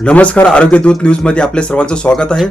नमस्कार आरोग्य दूत न्यूजमध्ये आपल्या सर्वांचं स्वागत आहे.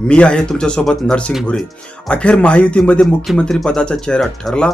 मी आहे तुमच्यासोबत नरसिंग भुरे अखेर महायुतीमध्ये मुख्यमंत्री पदाचा चेहरा ठरला.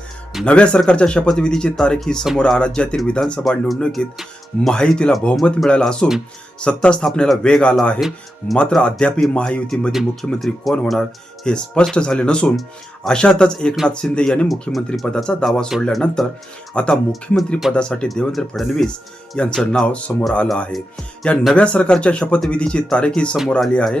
नव्या सरकारच्या शपथविधीची तारीख ही समोर राज्यातील विधानसभा निवडणुकीत महायुतीला बहुमत मिळालं असून सत्ता स्थापनेला वेग आला आहे. मात्र अद्यापही महायुतीमध्ये मुख्यमंत्री कोण होणार हे स्पष्ट झाले नसून अशातच एकनाथ शिंदे यांनी मुख्यमंत्री पदाचा दावा सोडल्यानंतर आता मुख्यमंत्री पदासाठी देवेंद्र फडणवीस यांचं नाव समोर आलं आहे. या नव्या सरकारच्या शपथविधीची तारीखही समोर आली आहे.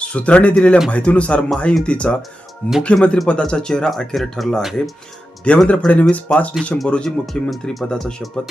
सूत्रांनी दिलेल्या माहितीनुसार महायुतीचा मुख्यमंत्रीपदाचा चेहरा अखेर ठरला आहे. देवेंद्र फडणवीस पाच डिसेंबर रोजी मुख्यमंत्रीपदाचा शपथ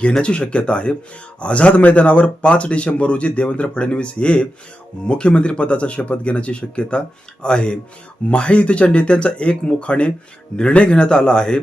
घेण्याची शक्यता आहे. आझाद मैदानावर पाच डिसेंबर रोजी देवेंद्र फडणवीस हे मुख्यमंत्रीपदाचा शपथ घेण्याची शक्यता आहे. महायुतीच्या नेत्यांचा एकमुखाने निर्णय घेण्यात आला आहे.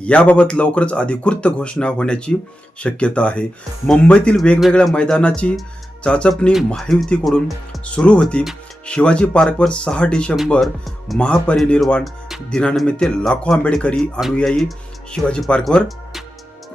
याबाबत लवकरच अधिकृत घोषणा होण्याची शक्यता आहे. मुंबईतील वेगवेगळ्या मैदानाची चाचपणी महायुतीकडून सुरू होती. शिवाजी पार्कवर सहा डिसेंबर महापरिनिर्वाण दिनानिमित्त लाखो आंबेडकरी अनुयायी शिवाजी पार्कवर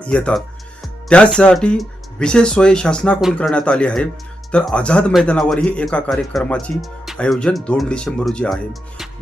येतात. त्यासाठी विशेष सोय शासनाकडून करण्यात आली आहे. तर आझाद मैदानावरही एका कार्यक्रमाची आयोजन दोन डिसेंबर रोजी आहे.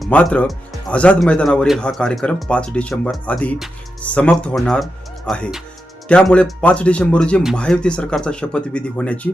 मात्र आझाद मैदानावरील हा कार्यक्रम पाच डिसेंबर आधी समाप्त होणार आहे. त्यामुळे पाच डिसेंबर रोजी महायुती सरकारचा शपथविधी होण्याची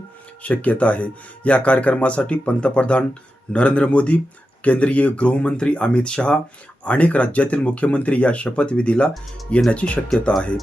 शक्यता आहे. या कार्यक्रमासाठी पंतप्रधान नरेंद्र मोदी केंद्रीय गृहमंत्री अमित शहा अनेक राज्यातील मुख्यमंत्री या शपथविधीला येण्याची शक्यता आहे.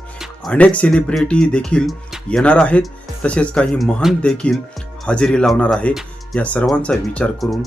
अनेक सेलिब्रिटी देखील येणार आहेत. तसेच काही महंत देखील हजेरी लावणार आहे. या सर्वांचा विचार करून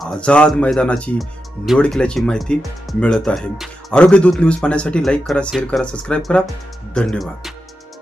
आझाद मैदानाची निवड केल्याची माहिती मिळत आहे. आरोग्य दूत न्यूज पाहण्यासाठी लाईक करा शेअर करा सबस्क्राईब करा. धन्यवाद.